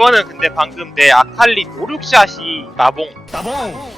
그거는 근데 방금 내 아칼리 노룩샷이 나봉. 나봉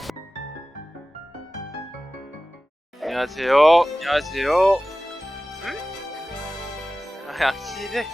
안녕하세요. 안녕하세요. 응? 아, 양치래.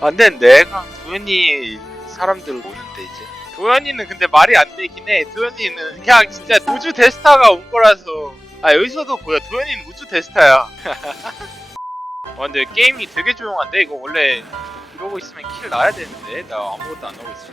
안 되는데. 그냥 도현이 사람들 오는데 이제. 도현이는 근데 말이 안 되긴 해. 도현이는 그냥 진짜 우주 대스타가 온 거라서. 아 여기서도 보여. 도현이는 우주 대스타야. 아 근데 게임이 되게 조용한데 이거 원래 이러고 있으면 킬 나야 되는데 나 아무것도 안 하고 있어.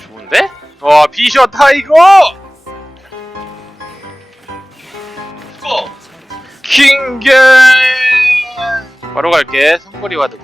좋은데? 와 비셔 타이거! 고! 킹게 바로 갈게 성거리 와드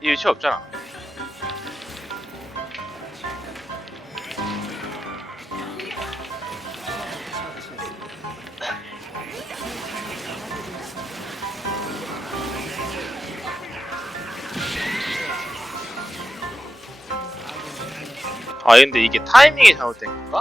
이 위치 없잖아 아 근데 이게 타이밍이 잘못된 건가?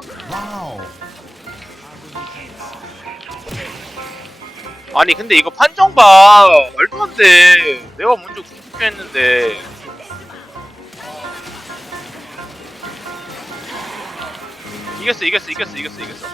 아니 근데 이거 판정 봐 말도 안돼. 내가 먼저 구속했는데. 이겼어 이겼어 이겼어 이겼어 이겼어.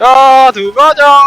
야 들어가자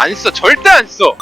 안 써 절대 안 써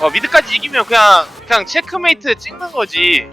어 미드까지 이기면 그냥 그냥 체크메이트 찍는 거지.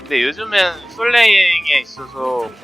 근데 요즘엔 솔레잉에 있어서 좀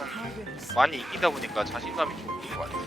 많이 이기다 보니까 자신감이 좀 있는 것 같아.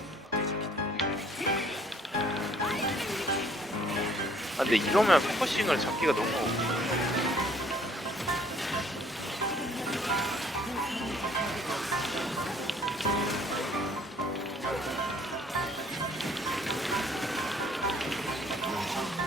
아, 근데 이러면 포커싱을 잡기가 너무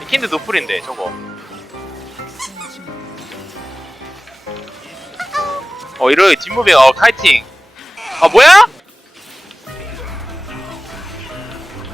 킨드 노플인데 저거. 어 이러 뒷무빙 어 카이팅. 아 뭐야?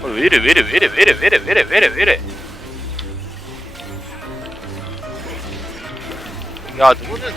어, 왜이래 왜이래 왜이래 왜이래 왜이래 왜이래 왜이래 왜이래. 야 누구는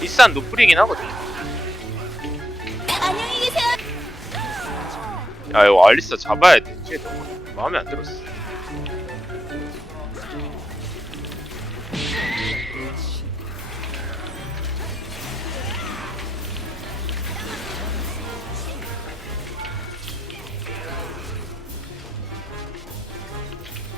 비싼 노플이긴 하거든 야 이거 알리스타 잡아야 돼. 쟤 너무 마음에 안 들었어.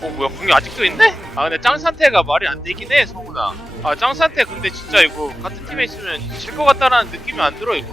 어 뭐야 궁이 아직도 있네? 아 근데 짱산태가 말이 안 되긴 해 성훈아 아 짱산태 근데 진짜 이거 같은 팀에 있으면 질 것 같다라는 느낌이 안 들어 이거.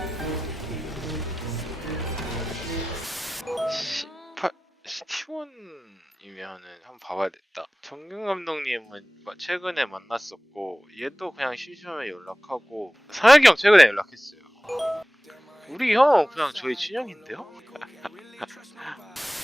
18 스티븐이면은 한번 봐봐야겠다. 정균 감독님은 마- 최근에 만났었고 얘도 그냥 심심하면 연락하고. 상혁이 형 최근에 연락했어요. 우리 형 그냥 저희 친형인데요?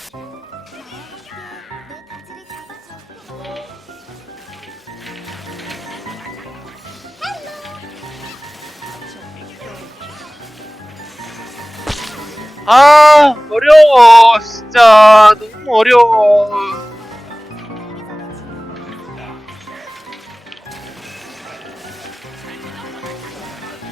아 어려워. 진짜 너무 어려워.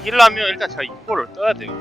이기려면 일단 제가 이거를 떠야 돼요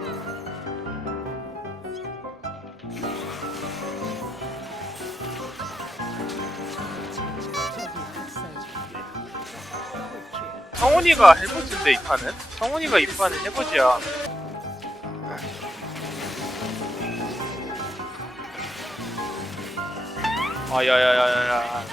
성훈이가 해보지인데 이 판은? 성훈이가 이 판은 해보지야. 아 야야야야야.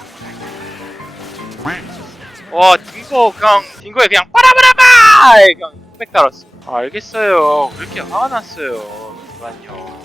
와 딩거 그냥 딩거에 그냥 빠라바라바! 그냥 백 달았어. 아, 알겠어요. 왜 이렇게 화가 났어요 잠깐요.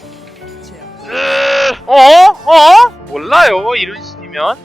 으, 어? 어? 몰라요 이런 식이면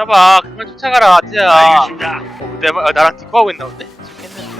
잡아 그만 쫓아가라 찌야 알겠습니다. 어, 내 말- 아, 나랑 디코하고 있나 본데? 착했네.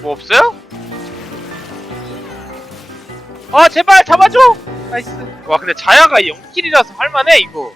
뭐 없어요? 아 제발 잡아줘! 나이스 와 근데 자야가 0킬이라서 할만해 이거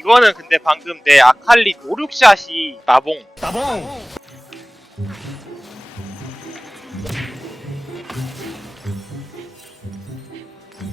이거는 근데 방금 내 아칼리 노륙샷이 나봉. 나봉!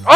어!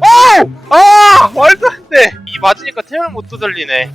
어! 아! 말도 안 돼! 이 맞으니까 태연을 못 두들리네.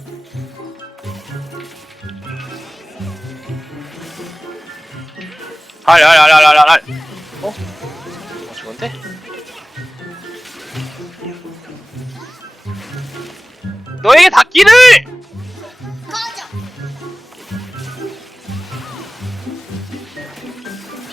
알알알알알알 어? 어? 좋은데? 너에게 닿기를!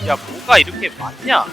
야 뭐가 이렇게 많냐?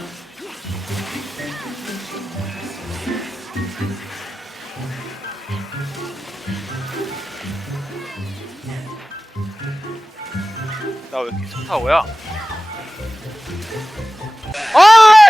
나 왜 이렇게 스타워야? 아!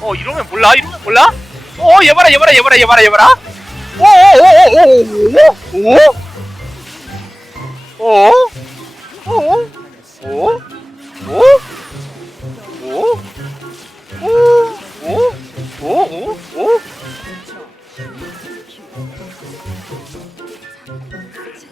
어 이러면 몰라 이러면 몰라? 어, 어얘 봐라 얘 봐라 얘 봐라 얘 봐라 얘 봐라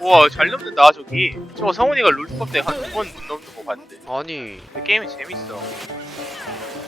우와 잘 넘는다 저기. 저 성훈이가 롤컵 때한 두 번 못 넘는 거 봤는데. 아니. 그 게임이 재밌어.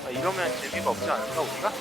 아, 이러면 재미가 없지 않을까 우리가?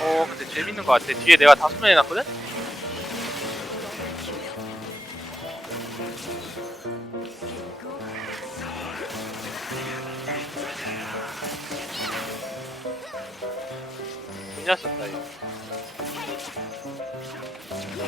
어 근데 재밌는 거 같아 뒤에 내가 다섯 명 해놨거든? 괜찮았다 이거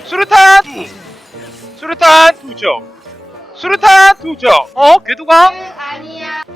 수류탄! 수류탄 두점 수류탄 두점 어? 궤도강? 아니야.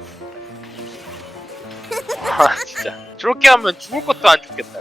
아 진짜 저렇게 하면 죽을 것도 안 죽겠다.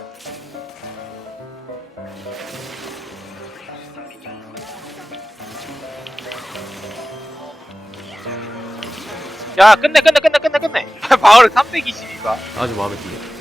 야 끝내 끝내 끝내 끝내 끝내. 방어력 322가 아주 마음에 드네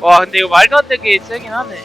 와 근데 이거 말도 안 되게 세긴 하네.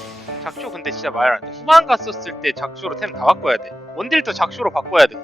작쇼 근데 진짜 말 안 돼. 후반 갔었을 때 작쇼로 템 다 바꿔야 돼. 원딜도 작쇼로 바꿔야 돼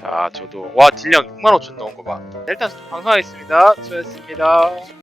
자 저도 와 딜량 65,000 넣은 거 봐. 일단 방송하겠습니다. 수고했습니다